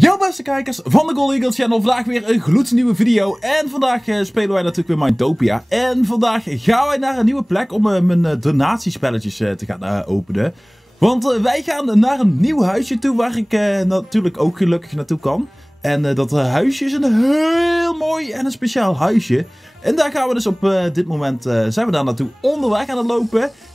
Yo beste kijkers van de Gold Eagle Channel, vandaag weer een gloednieuwe video en vandaag uh, spelen wij natuurlijk weer Mindtopia en vandaag gaan wij naar een nieuwe plek om uh, mijn uh, donatiespelletjes te gaan openen. Want wij gaan naar een nieuw huisje toe waar ik natuurlijk ook gelukkig naartoe kan. En dat huisje is een heel mooi en een speciaal huisje. En daar gaan we dus op dit moment, zijn we daar naartoe onderweg aan het lopen.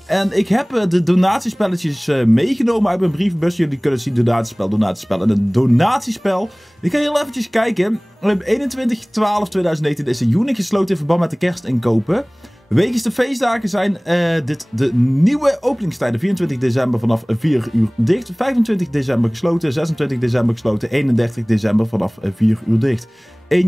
En ik heb uh, de donatiespelletjes uh, meegenomen uit mijn brievenbus. Jullie kunnen zien donatiespel, donatiespel en een donatiespel. Ik ga heel eventjes kijken. 21 12 2019 is een unit gesloten in verband met de kerstinkopen. Wegens de feestdagen zijn uh, dit de nieuwe openingstijden. 24 december vanaf 4 uur dicht. 25 december gesloten. 26 december gesloten. 31 december vanaf 4 uur dicht. 1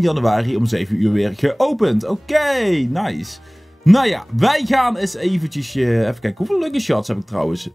januari om 7 uur weer geopend. Oké, nice. Nou ja, wij gaan eens eventjes... Uh, even kijken, hoeveel lucky shots heb ik trouwens?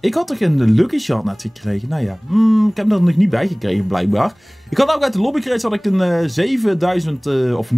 Ik had toch een lucky shot net gekregen? Nou ja, mm, ik heb er nog niet bij gekregen blijkbaar. Ik had ook uit de lobbycrates had ik een uh, 7000 uh, of 0.7500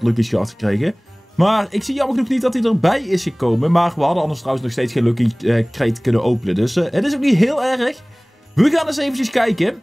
lucky shot gekregen. Maar ik zie jammer genoeg niet dat hij erbij is gekomen. Maar we hadden anders trouwens nog steeds geen lucky uh, crate kunnen openen. Dus uh, het is ook niet heel erg. We gaan eens eventjes kijken.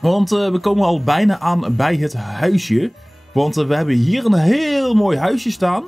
Want we komen al bijna aan bij het huisje. Want uh, we hebben hier een heel mooi huisje staan.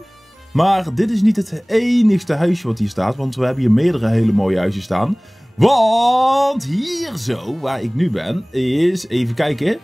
Maar dit is niet het enigste huisje wat hier staat. Want we hebben hier meerdere hele mooie huisjes staan. Want hier zo, waar ik nu ben, is, even kijken,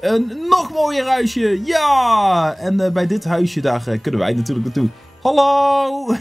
een nog mooier huisje. Ja! En uh, bij dit huisje, daar uh, kunnen wij natuurlijk naartoe. Hallo!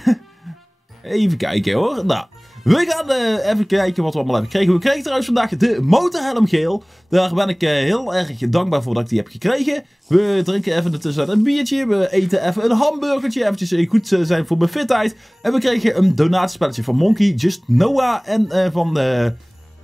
even kijken hoor. Nou, we gaan uh, even kijken wat we allemaal hebben gekregen. We kregen trouwens vandaag de motorhelm geel. Daar ben ik uh, heel erg dankbaar voor dat ik die heb gekregen. We drinken even ertussen een biertje. We eten even een hamburgertje. Eventjes uh, goed zijn voor mijn fitheid. En we kregen een donatiespelletje van Monkey, Just Noah en van...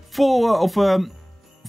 voor, of...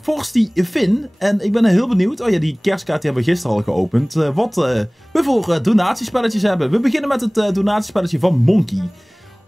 Forsty Finn. En ik ben heel benieuwd. Oh ja, die kerstkaart die hebben we gisteren al geopend. wat we voor donatiespelletjes hebben. We beginnen met het donatiespelletje van Monkey.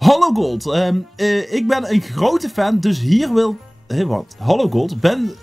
Hallo Gold, um, uh, ik ben een grote fan, dus hier wil... Hé, wat? Hallo Gold, ben...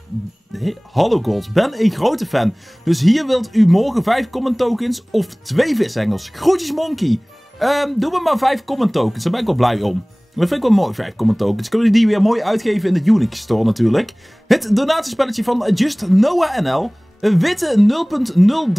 Hey, hallo Gold, ben een grote fan. Dus hier wilt u morgen 5 comment tokens of 2 visengels. Groetjes Monkey. Um, doe me maar 5 comment tokens, daar ben ik wel blij om. Dat vind ik wel mooi, 5 comment tokens. Kunnen die weer mooi uitgeven in de Unix store natuurlijk. Het donatiespelletje van Just Noah NL. Een witte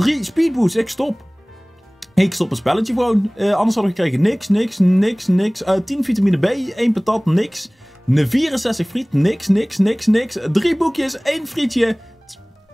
0.03 speedboost. Ik stop. Ik stop een spelletje gewoon. Uh, anders hadden we gekregen niks, niks, niks, niks. Uh, 10 vitamine B, 1 patat, niks. 64 friet, niks, niks, niks, niks. 3 boekjes, 1 frietje.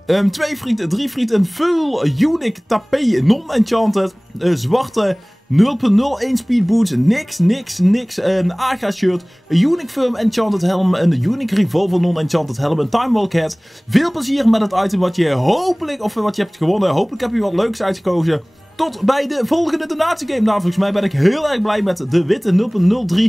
Um, 2 friet, 3 friet, een full unique tapé non-enchanted. Uh, zwarte 0.01 speed boots, niks, niks, niks. Een Agra shirt, een unique film enchanted helm, een unique revolver non-enchanted helm, een time walk hat. Veel plezier met het item wat je hopelijk, of wat je hebt gewonnen. Hopelijk heb je wat leuks uitgekozen tot bij de volgende donatiegame. Nou, volgens mij ben ik heel erg blij met de witte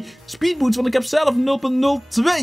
0.03 speedboots. Want ik heb zelf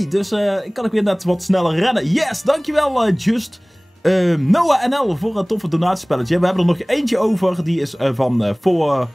0.02. Dus uh, ik kan ik weer net wat sneller rennen. Yes, dankjewel uh, Just. Uh, Noah NL voor een toffe donatiespelletje. We hebben er nog eentje over. Die is van voor...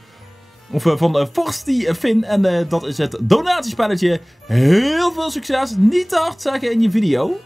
Of van Forsty Finn. En dat is het donatiespelletje. Heel veel succes. Niet te hard zeggen in je video.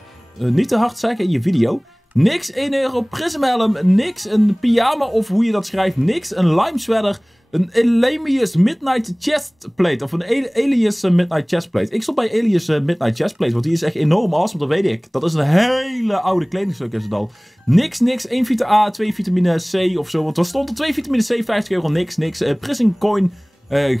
niet te hard zeggen in je video. Niks 1 euro prismhelm, niks een pyjama of hoe je dat schrijft, niks een lime sweater, een Elemius Midnight Chestplate of een Elias Midnight Chestplate. Ik stop bij Elias Midnight Chestplate, want die is echt enorm awesome, dat weet ik. Dat is een hele oude kledingstuk is het al. Niks, niks, 1 vitamine A, 2 vitamine C of zo, want er stond er 2 vitamine C, 50 euro, niks, niks. Uh, Coin uh,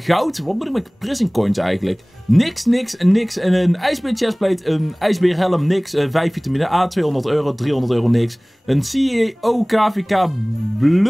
goud, wat moet ik met Prison Coins eigenlijk? Niks, niks, niks. En een ijsbeer chestplate, een ijsbeerhelm, niks. Uh, 5 vitamine A, 200 euro, 300 euro, niks. Een CEO KVK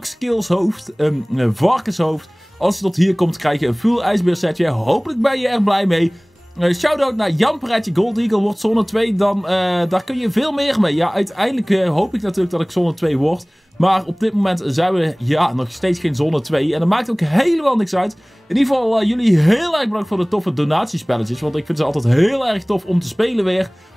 Skills hoofd, een varkenshoofd. Als je tot hier komt, krijg je een full ijsbeer setje. Hopelijk ben je er blij mee. Uh, Shoutout naar Jan Parijtje Gold Eagle wordt zone 2. Dan, uh, daar kun je veel meer mee. Ja, uiteindelijk hoop ik natuurlijk dat ik zone 2 word. Maar op dit moment zijn we ja, nog steeds geen zone 2. En dat maakt ook helemaal niks uit. In ieder geval uh, jullie heel erg bedankt voor de toffe donatiespelletjes. Want ik vind ze altijd heel erg tof om te spelen weer.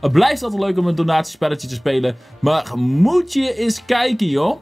Het blijft altijd leuk om een donatiespelletje te spelen. Maar moet je eens kijken joh.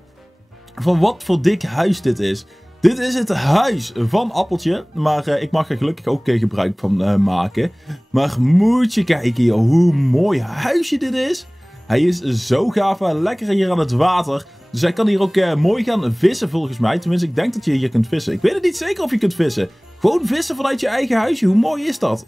Van wat voor dik huis dit is. Dit is het huis van Appeltje. Maar uh, ik mag er gelukkig ook uh, gebruik van maken. Maar moet je kijken joh, hoe mooi huisje dit is. Hij is zo gaaf. Lekker hier aan het water. Dus hij kan hier ook uh, mooi gaan vissen volgens mij. Tenminste, ik denk dat je hier kunt vissen. Ik weet het niet zeker of je kunt vissen. Gewoon vissen vanuit je eigen huisje. Hoe mooi is dat?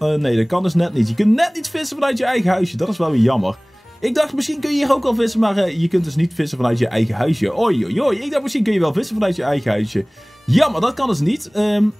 Uh, nee, dat kan dus net niet. Je kunt net niet vissen vanuit je eigen huisje. Dat is wel weer jammer. Ik dacht, misschien kun je hier ook wel vissen, maar uh, je kunt dus niet vissen vanuit je eigen huisje. Oei, oei, oei. Ik dacht, misschien kun je wel vissen vanuit je eigen huisje. Jammer, dat kan dus niet. Um,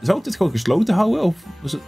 zou ik dit gewoon gesloten houden? Of,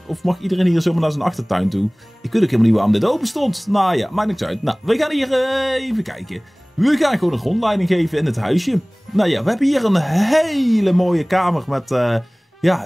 of mag iedereen hier zomaar naar zijn achtertuin toe? Ik weet ook helemaal niet waarom dit open stond. Nou ja, maakt niks uit. Nou, we gaan hier even kijken. We gaan gewoon een rondleiding geven in het huisje. Nou ja, we hebben hier een hele mooie kamer met... Uh, ja,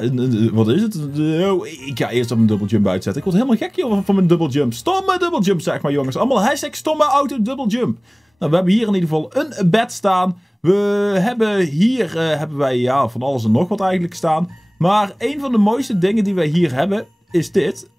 wat is het? Oh, ik ga eerst op mijn dubbeljump uitzetten. Ik word helemaal gek hier van mijn dubbeljump. Stomme dubbeljump, zeg maar jongens. Allemaal hashtag stomme auto dubbeljump. Nou, we hebben hier in ieder geval een bed staan. We hebben hier uh, hebben wij ja, van alles en nog wat eigenlijk staan. Maar een van de mooiste dingen die wij hier hebben is dit.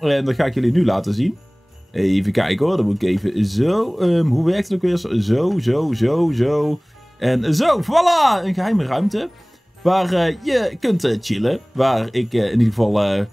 En dat ga ik jullie nu laten zien. Even kijken hoor, dan moet ik even zo. Um, hoe werkt het ook weer? Zo, zo, zo, zo. En zo, voilà! Een geheime ruimte. Waar uh, je kunt uh, chillen. Waar ik uh, in ieder geval...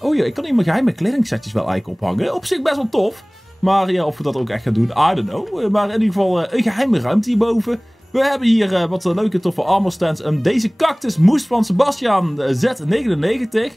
Oh ja, ik kan hier mijn geheime kledingsetjes wel eigenlijk ophangen. Op zich best wel tof. Maar ja, of we dat ook echt gaan doen, I don't know. Maar in ieder geval een geheime ruimte hierboven. We hebben hier wat leuke toffe armor stands. Deze cactus moest van Sebastian Z99.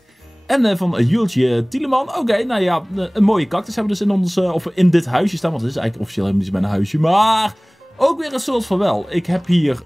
En van Jultje Tieleman. Oké, nou ja, een mooie cactus hebben we dus in ons, of in dit huisje staan. Want het is eigenlijk officieel helemaal niet mijn huisje. Maar ook weer een soort van wel. Ik heb hier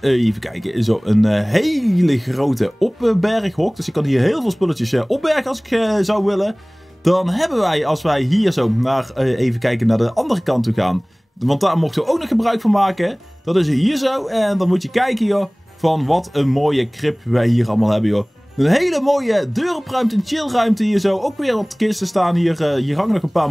even kijken. Zo een hele grote opberghok. Dus ik kan hier heel veel spulletjes opbergen als ik zou willen. Dan hebben wij, als wij hier zo naar, even kijken, naar de andere kant toe gaan. Want daar mochten we ook nog gebruik van maken. Dat is hier zo. En dan moet je kijken, joh. Van wat een mooie krip wij hier allemaal hebben, joh. Een hele mooie deuropruimte en chillruimte hier zo. Ook weer wat kisten staan hier. Uh, hier hangen nog een paar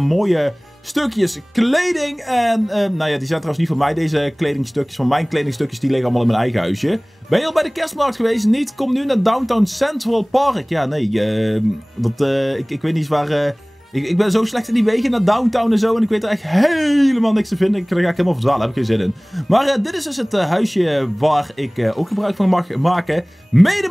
mooie stukjes kleding. En uh, nou ja, die zijn trouwens niet van mij, deze kledingstukjes. Van mijn kledingstukjes, die liggen allemaal in mijn eigen huisje. Ben je al bij de kerstmarkt geweest? Niet? Kom nu naar Downtown Central Park. Ja, nee, uh, dat, ik, ik weet niet waar... Ik, ik, ben zo slecht in die wegen naar downtown en zo. En ik weet er echt helemaal niks te vinden. Ik, daar ga ik helemaal verdwalen. Heb ik geen zin in. Maar uh, dit is dus het uh, huisje waar ik uh, ook gebruik van mag maken. Mede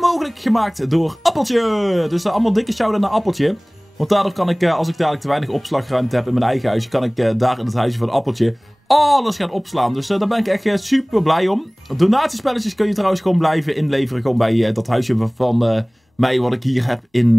mogelijk gemaakt door Appeltje. Dus allemaal dikke shout naar Appeltje. Want daardoor kan ik, als ik dadelijk te weinig opslagruimte heb in mijn eigen huisje, kan ik daar in het huisje van Appeltje alles gaan opslaan. Dus daar ben ik echt super blij om. Donatiespelletjes kun je trouwens gewoon blijven inleveren. Gewoon bij dat huisje van mij wat ik hier heb in,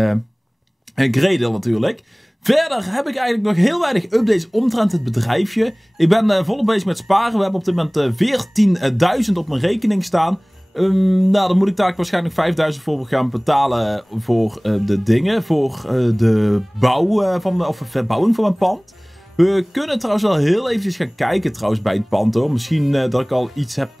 in Gredel natuurlijk. Verder heb ik eigenlijk nog heel weinig updates omtrent het bedrijfje. Ik ben uh, volop bezig met sparen. We hebben op dit moment uh, 14.000 op mijn rekening staan. Um, nou, dan moet ik daar waarschijnlijk 5.000 voor gaan betalen voor uh, de dingen. Voor de bouw van, of verbouwing van mijn pand. We kunnen trouwens wel heel eventjes gaan kijken trouwens bij het pand hoor. Misschien dat ik al iets heb,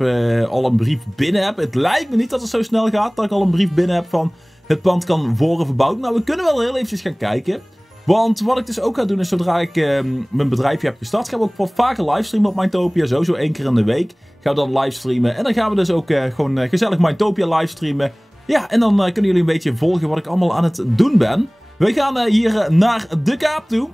al een brief binnen heb. Het lijkt me niet dat het zo snel gaat dat ik al een brief binnen heb van het pand kan worden verbouwd. Nou, we kunnen wel heel eventjes gaan kijken. Want wat ik dus ook ga doen is zodra ik uh, mijn bedrijfje heb gestart, gaan we ook wat vaker livestreamen op Mindtopia. Sowieso één keer in de week gaan we dan livestreamen. En dan gaan we dus ook uh, gewoon uh, gezellig Mindtopia livestreamen. Ja, en dan uh, kunnen jullie een beetje volgen wat ik allemaal aan het doen ben. We gaan hier naar de Kaap toe.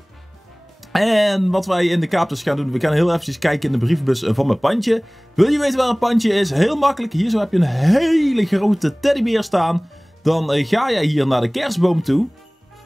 En wat wij in de Kaap dus gaan doen, we gaan heel eventjes kijken in de brievenbus van mijn pandje. Wil je weten waar een pandje is? Heel makkelijk. Hier zo heb je een hele grote teddybeer staan. Dan ga jij hier naar de kerstboom toe.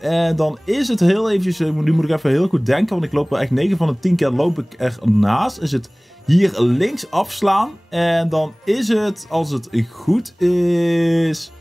En dan is het heel eventjes, eh, nu moet ik even heel goed denken, want ik loop er echt 9 van de 10 keer loop ik ernaast. Is het hier links afslaan. En dan is het, als het goed is...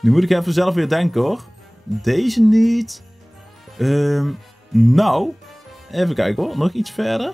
Nu moet ik even zelf weer denken hoor. Deze niet. Um, nou, even kijken hoor, nog iets verder.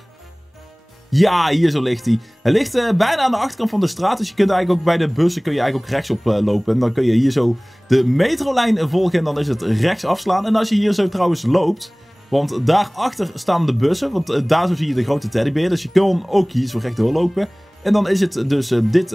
Ja, hier zo ligt hij. Hij ligt uh, bijna aan de achterkant van de straat. Dus je kunt eigenlijk ook bij de bussen kun je eigenlijk ook rechtsop uh, lopen. En dan kun je hier zo de metrolijn volgen en dan is het rechts afslaan. En als je hier zo trouwens loopt... Want daarachter staan de bussen, want uh, daar zo zie je de grote teddybeer. Dus je kan ook hier zo recht doorlopen. En dan is het dus dit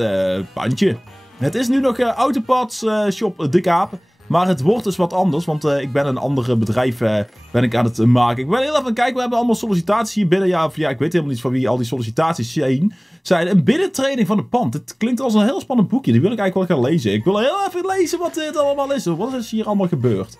pandje. Het is nu nog Autopads Shop De Kaap. Maar het wordt dus wat anders, want uh, ik ben een andere bedrijf uh, ben ik aan het maken. Ik ben heel even kijken, we hebben allemaal sollicitaties hier binnen. Ja, of ja, ik weet helemaal niet van wie al die sollicitaties zijn. Zijn een binnentraining van het pand. Het klinkt als een heel spannend boekje, die wil ik eigenlijk wel gaan lezen. Ik wil heel even lezen wat dit allemaal is. Wat is hier allemaal gebeurd?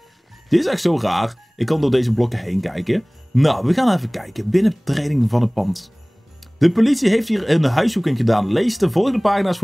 Dit is echt zo raar. Ik kan door deze blokken heen kijken. Nou, we gaan even kijken. Binnentraining van het pand. De politie heeft hier een huiszoeking gedaan. Lees de volgende pagina's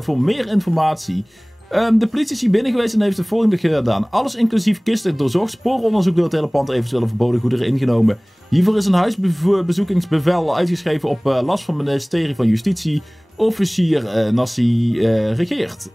voor meer informatie. Um, de politie is hier binnen geweest en heeft het volgende gedaan. Alles inclusief kisten doorzocht, spooronderzoek door het hele pand, eventuele verboden goederen ingenomen. Hiervoor is een huisbezoekingsbevel uitgeschreven op uh, last van het ministerie van Justitie, officier uh, Nassi uh, regeert.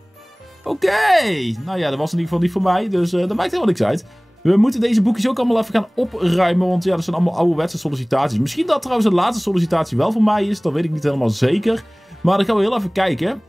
Oké. Nou ja, dat was in ieder geval niet voor mij. Dus dat maakt helemaal niks uit. We moeten deze boekjes ook allemaal even gaan opruimen. Want ja, dat zijn allemaal ouderwetse sollicitaties. Misschien dat trouwens de laatste sollicitatie wel voor mij is. Dat weet ik niet helemaal zeker. Maar dan gaan we heel even kijken.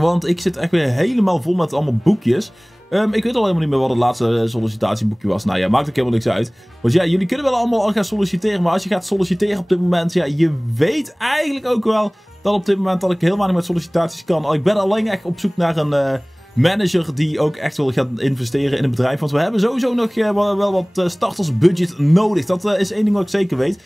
Want ik zit echt weer helemaal vol met allemaal boekjes. Um, ik weet al helemaal niet meer wat het laatste sollicitatieboekje was. Nou ja, maakt ook helemaal niks uit. Want ja, jullie kunnen wel allemaal al gaan solliciteren. Maar als je gaat solliciteren op dit moment, ja, je weet eigenlijk ook wel dat op dit moment dat ik helemaal niet met sollicitaties kan. Ik ben alleen echt op zoek naar een uh, manager die ook echt wil gaan investeren in een bedrijf. Want we hebben sowieso nog uh, wel, wel, wat uh, startersbudget nodig. Dat is één ding wat ik zeker weet.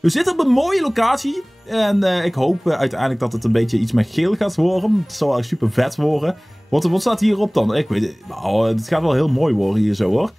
We zitten op een mooie locatie. En ik hoop uiteindelijk dat het een beetje iets met geel gaat worden. Het zal echt super vet worden. Wat, wat staat hierop dan? Ik weet het. Nou, het gaat wel heel mooi worden hier zo hoor.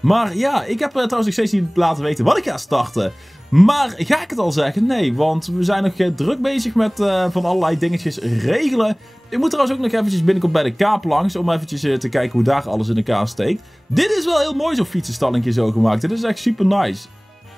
Maar ja, ik heb trouwens nog steeds niet laten weten wat ik ga starten. Maar ga ik het al zeggen? Nee, want we zijn nog druk bezig met uh, van allerlei dingetjes regelen. Ik moet trouwens ook nog eventjes binnenkomen bij de kaap langs. Om eventjes uh, te kijken hoe daar alles in elkaar steekt. Dit is wel heel mooi zo'n fietsenstallingje zo gemaakt. Dit is echt super nice.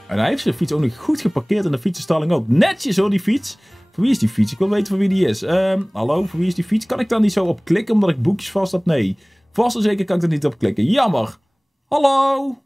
En hij heeft zijn fiets ook nog goed geparkeerd in de fietsenstalling ook. Netjes hoor, die fiets. Voor wie is die fiets? Ik wil weten voor wie die is. Um, hallo, voor wie is die fiets? Kan ik daar niet zo op klikken omdat ik boekjes vast heb? Nee. Vast en zeker kan ik er niet op klikken. Jammer. Hallo.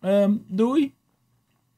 Um, doei.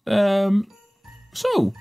Um, zo.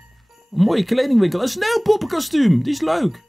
Mooie kledingwinkel. Een sneeuwpoppenkostuum. Die is leuk.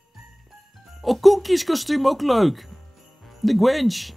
Oh, koekjeskostuum ook leuk. De Grinch.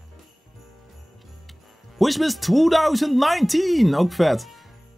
Christmas 2019. Ook vet.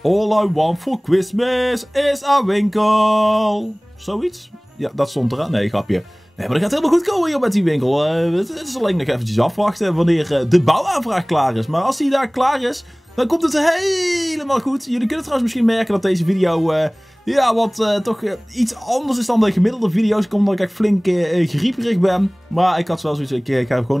All I want for Christmas is a winkel. Zoiets? Ja, dat stond eraan. Nee, grapje. Nee, maar dat gaat helemaal goed komen hier met die winkel. Uh, het, is alleen nog eventjes afwachten wanneer uh, de bouwaanvraag klaar is. Maar als die daar klaar is, dan komt het helemaal goed. Jullie kunnen trouwens misschien merken dat deze video... Uh, ja, wat uh, toch uh, iets anders is dan de gemiddelde video's. Komt omdat ik echt flink grieperig ben. Maar ik had wel zoiets, ik, ik ga gewoon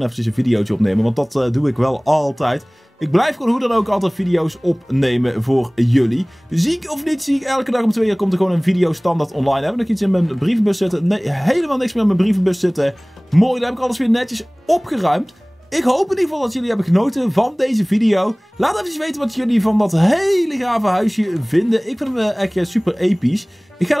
eventjes een videootje opnemen. Want dat doe ik wel altijd. Ik blijf gewoon hoe dan ook altijd video's opnemen voor jullie. Ziek of niet ziek, elke dag om twee uur komt er gewoon een video standaard online. Heb ik nog iets in mijn brievenbus zitten? Nee, helemaal niks meer in mijn brievenbus zitten. Mooi, daar heb ik alles weer netjes opgeruimd. Ik hoop in ieder geval dat jullie hebben genoten van deze video. Laat even weten wat jullie van dat hele gave huisje vinden. Ik vind hem eh, echt super episch. Ik ga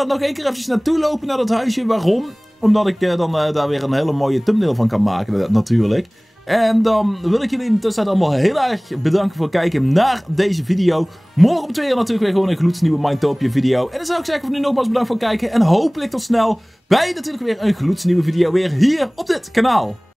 er nog één keer eventjes naartoe lopen naar dat huisje. Waarom? Omdat ik uh, dan uh, daar weer een hele mooie thumbnail van kan maken natuurlijk. En dan wil ik jullie intussen allemaal heel erg bedanken voor het kijken naar deze video. Morgen twee uur natuurlijk weer gewoon een gloednieuwe Mindtopia video. En dan zou ik zeggen voor nu nogmaals bedankt voor het kijken. En hopelijk tot snel bij natuurlijk weer een gloednieuwe video weer hier op dit kanaal.